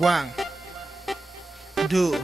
One, two,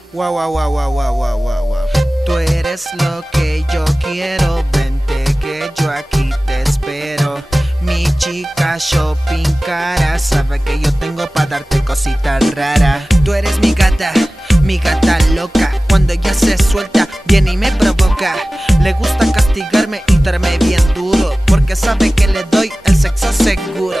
wow, wow, wow, wow, wow, wow, wow. Tú eres lo que yo quiero, vente que yo aquí te espero. Mi chica shopping cara, sabe que yo tengo para darte cositas raras. Tú eres mi gata, mi gata loca. Cuando ella se suelta, viene y me provoca. Le gusta castigarme y darme bien duro, porque sabe que le doy el sexo seguro.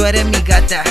Tú eres mi gata,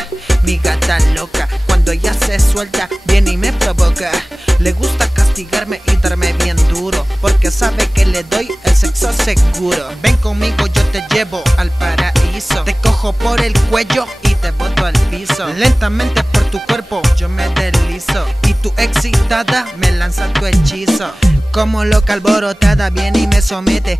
mi gata loca. Cuando ella se suelta, viene y me provoca. Le gusta castigarme y darme bien duro, porque sabe que le doy el sexo seguro. Ven conmigo, yo te llevo al paraíso. Te cojo por el cuello y te boto al piso. Lentamente por tu cuerpo yo me deslizo. Y tu excitada me lanza tu hechizo. Como loca alborotada viene y me somete.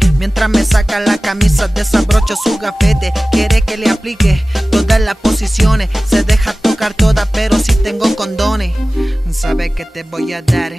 Mientras me saca la camisa, desabrocho su gafete. Quiere que le aplique todas las posiciones. Se deja tocar toda, pero si tengo condones. Sabe que te voy a dar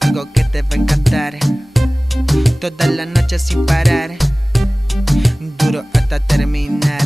algo que te va a encantar. Toda la noche sin parar, duro hasta terminar.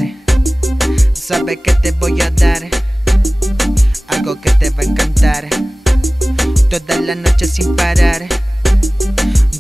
Sabe que te voy a dar noche sin parar,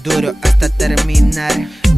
duro hasta terminar.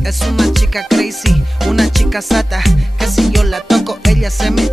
Es una chica crazy, una chica sata, que si yo la toco ella se me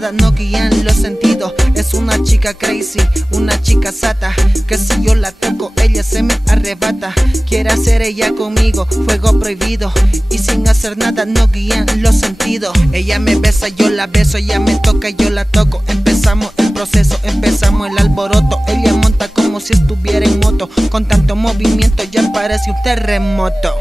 no guían los sentidos. Es una chica crazy, una chica sata, que si yo la toco ella se me arrebata. Quiere hacer ella conmigo, fuego prohibido, y sin hacer nada no guían los sentidos. Ella me besa, yo la beso, ella me toca, yo la toco. Empezamos el proceso, empezamos el alboroto. Ella monta como si estuviera en moto, con tanto movimiento ya parece un terremoto.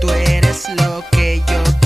Tú eres lo que yo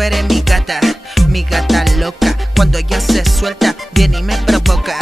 Tú eres mi gata, mi gata loca. Cuando ella se suelta, viene y me provoca.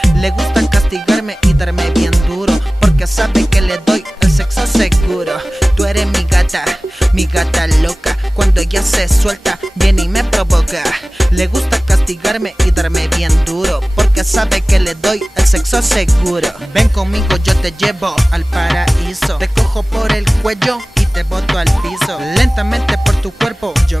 Le gusta castigarme y darme bien duro, porque sabe que le doy el sexo seguro. Tú eres mi gata, mi gata loca. Cuando ella se suelta, viene y me provoca. Le gusta castigarme y darme bien duro, porque sabe que le doy el sexo seguro. Ven conmigo, yo te llevo al paraíso. Te cojo por el cuello te boto al piso. Lentamente por tu cuerpo yo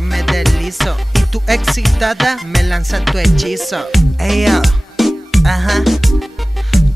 me deslizo. Y tu excitada me lanza tu hechizo. Ey, yo. Ajá,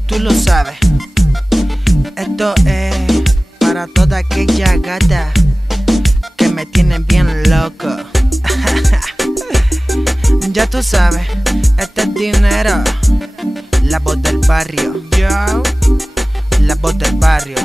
tú lo sabes. Esto es para toda aquella gata que me tienen bien loco. ya tú sabes, este es dinero. La voz del barrio. Yo, la voz del barrio.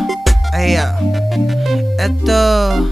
Ey, yo. Esto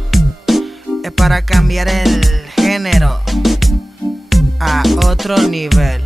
es para cambiar el género a otro nivel.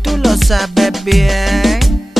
Tú lo sabes bien.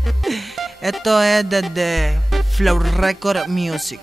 Esto es desde Flow Record Music.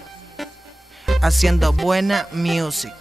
Haciendo buena music.